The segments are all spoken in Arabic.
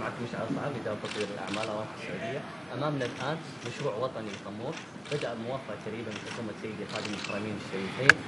معكم مشعل صعب إدارة تطوير الأعمال أراضي السعودية أمامنا الآن مشروع وطني طموح بدأ بموافقة قريبة من حكومة سيدي خادم الحرمين الشريفين.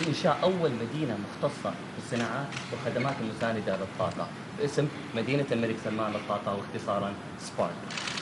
بإنشاء أول مدينة مختصة بالصناعات والخدمات المساندة للطاقة باسم مدينة الملك سلمان للطاقة واختصارا سبارك.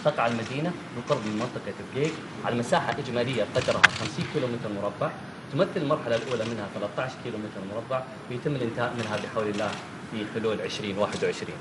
تقع المدينة بالقرب من منطقة بليك على مساحة إجمالية قدرها 50 كيلومتر مربع تمثل المرحلة الأولى منها 13 كيلومتر مربع ويتم الانتهاء منها بحول الله في حلول 2021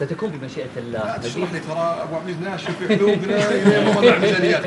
ستكون بمشيئة الله. تشرح لي ترى أبو عبد ناشف في قلوبنا إلى ما طلع ميزانيات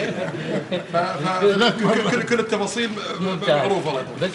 ف- ف- كل- التفاصيل معروفة. بس